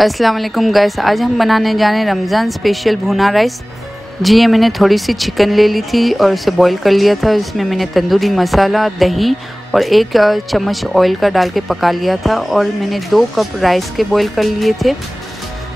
अस्सलाम वालेकुम गैस आज हम बनाने जा रहे हैं रमज़ान स्पेशल भुना राइस जी ये मैंने थोड़ी सी चिकन ले ली थी और उसे बॉईल कर लिया था। इसमें मैंने तंदूरी मसाला, दही और एक चम्मच ऑयल का डाल के पका लिया था और मैंने दो कप राइस के बॉईल कर लिए थे।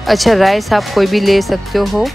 अच्छा राइस आप कोई भी ले सकते हो।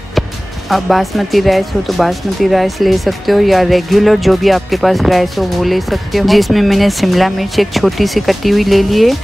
आप बासमती राइस हो तो बासमती राइस ले सकते हो या रेगुलर जो भी आपके पास राइस हो वो ले सकते हो। जिसमें मैंने शिमला मिर्च एक छोटी सी कटी हुई ले लिए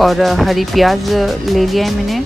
और हरी प्याज ले लिया है मैंने।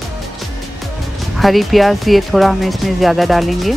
हरी प्याज ये थोड़ा हमें इसमें ज़्यादा डालेंगे।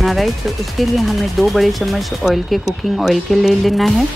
ना राइस तो उसके लिए हमें दो बड़े चम्मच ऑयल के कुकिंग ऑयल के ले लेना है।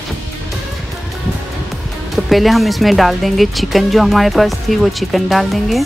तो पहले हम इसमें डाल देंगे चिकन जो हमारे पास थी, वो चिकन डाल देंगे।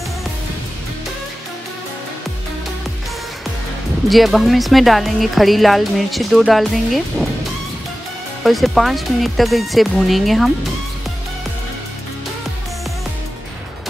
जी, अब हम इसमें डालेंगे खड़ी लाल मिर्च, दो डाल देंगे। और इसे पाँच मिनट तक इसे भूनेंगे हम।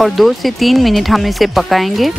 और दो से तीन मिनट हम इसे पकाएँगे।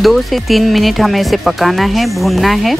दो से तीन मिनट हमें इसे पकाना है, भूनना है।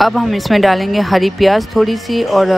अब हम इसमें डालेंगे हरी प्याज थोड़ी सी और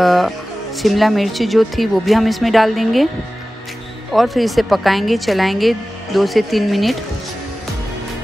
शिमला मिर्ची जो थी वो भी हम इसमें डाल देंगे। और फिर इसे पकाएँगे, चलाएँगे दो से तीन मिनट।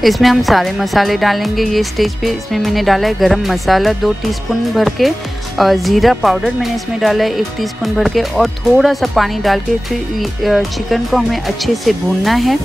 इसमें हम सारे मसाले डालेंगे। ये स्टेज पे इसमें मैंने डाला है गरम मसाला, दो टीस्पून भर के और ज़ीरा पाउडर मैंने इसमें डाला है, एक टीस्पून भर के, और थोड़ा सा पानी डाल के फिर चिकन को हमें अच्छे से भूनना है।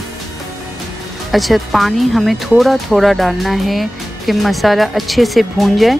अच्छा पानी हमें थोड़ा थोड़ा डालना है कि मसाला अच्छे से भून जाए।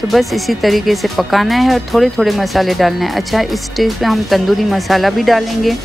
तो बस इसी तरीके से पकाना है और थोड़े थोड़े मसाले डालना है। अच्छा इस स्टेज पे हम तंदूरी मसाला भी डालेंगे।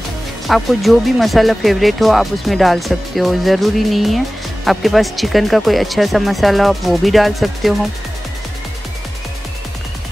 आपको जो भी मसाला फेवरेट हो, आप उसमें डाल सकते हो। ज़रूरी नहीं है, आपके पास चिकन का कोई अच्छा सा मसाला आप वो भी डाल सकते हो।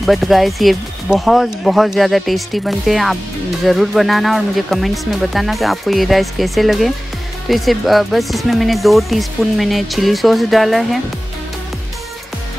बट गाइस ये बहुत बहुत ज़्यादा टेस्टी बनते हैं। आप ज़रूर बनाना और मुझे कमेंट्स में बताना कि आपको ये राइस कैसे लगे। तो इसे बस इसमें मैंने दो टीस्पून मैंने चिली सॉस डाला है।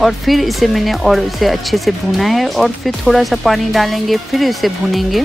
और फिर इसे मैंने और इसे अच्छे से भुना है और फिर थोड़ा सा पानी डालेंगे, फिर इसे भुनेंगे।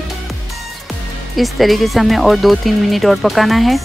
इस तरीके से हमें और दो तीन मिनट और पकाना है।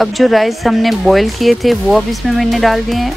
अब जो राइस हमने बॉईल किए थे, वो अब इसमें मैंने डाल दिए हैं।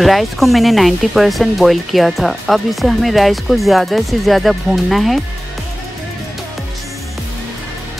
राइस को मैंने 90 परसेंट बॉयल किया था। अब इसे हमें राइस को ज़्यादा से ज़्यादा भूनना है।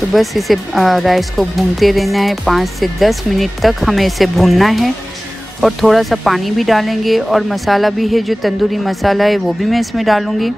तो बस इसे राइस को भूनते रहना है। पाँच से दस मिनट तक हमें इसे भूनना है। और थोड़ा सा पानी भी डालेंगे और मसाला भी है, जो तंदूरी मसाला है, वो भी मैं इसमें डालूँगी।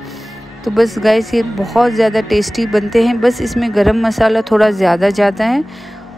तो बस गैस ये बहुत ज़्यादा टेस्टी बनते हैं। बस इसमें गरम मसाला थोड़ा ज़्यादा जाता है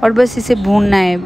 और बस इसे भूनना है।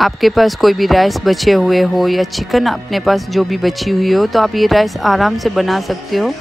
आपके पास कोई भी राइस बचे हुए हो या चिकन अपने पास जो भी बची हुई हो तो आप ये राइस आराम से बना सकते हो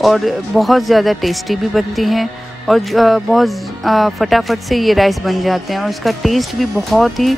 और बहुत ज़्यादा टेस्टी भी बनती हैं और बहुत फटाफट से ये राइस बन जाते हैं और इसका टेस्ट भी बहुत ही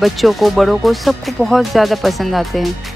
बच्चों को, बड़ों को, सबको बहुत ज़्यादा पसंद आते हैं।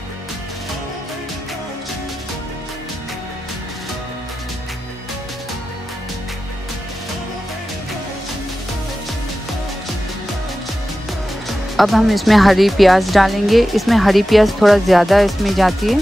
अब हम इसमें हरी प्याज डालेंगे। इसमें हरी प्याज थोड़ा ज़्यादा इसमें जाती है।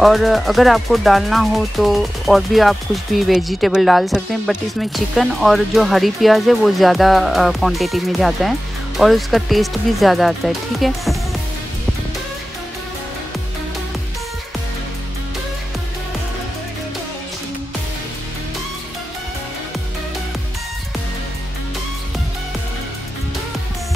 और अगर आपको डालना हो तो और भी आप कुछ भी वेजिटेबल डाल सकते हैं, बट इसमें चिकन और जो हरी प्याज है वो ज़्यादा क्वांटिटी में जाता है और उसका टेस्ट भी ज़्यादा आता है, ठीक है?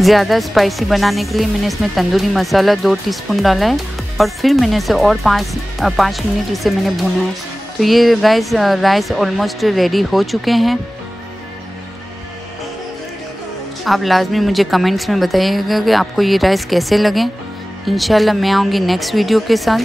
ज़्यादा स्पाइसी बनाने के लिए मैंने इसमें तंदूरी मसाला दो टीस्पून डाला है और फिर मैंने इसे और पाँच पाँच मिनट इसे मैंने भुना है। तो ये राइस राइस ऑलमोस्ट रेडी हो चुके हैं। आप लाजमी मुझे कमेंट्स में बताइएगा कि आपको ये राइस कैसे लगे। इन मैं आऊँगी नेक्स्ट वीडियो के साथ।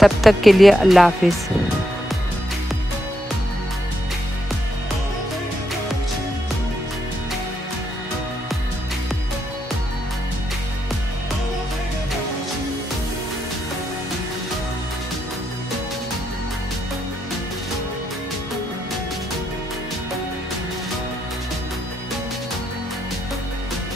तब तक के लिए अल्लाह हाफिज़।